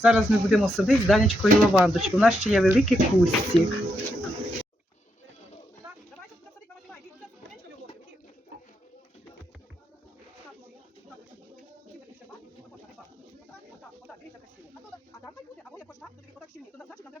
Зараз ми будемо садити з Данечкою лавандочку. У нас ще є великий кустик. А там хай буде, або як пошла, то тобі отак щільні. То значить нам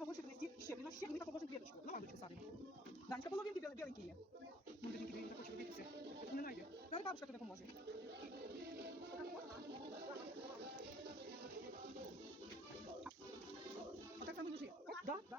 лежи. О, да, да.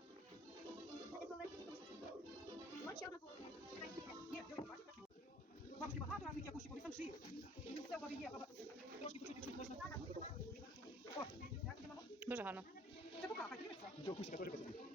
Ні, біленькі, бачиш, красиво. Бабушки багато разних є бо там шиє. І все в бабі є. баба- Трошки чуть-чуть, можна. О, як тобі мама? Дуже гарно. Це пока, хай дивиться. Цього теж посадив.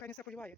Нехай не полюває.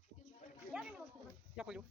Я полю.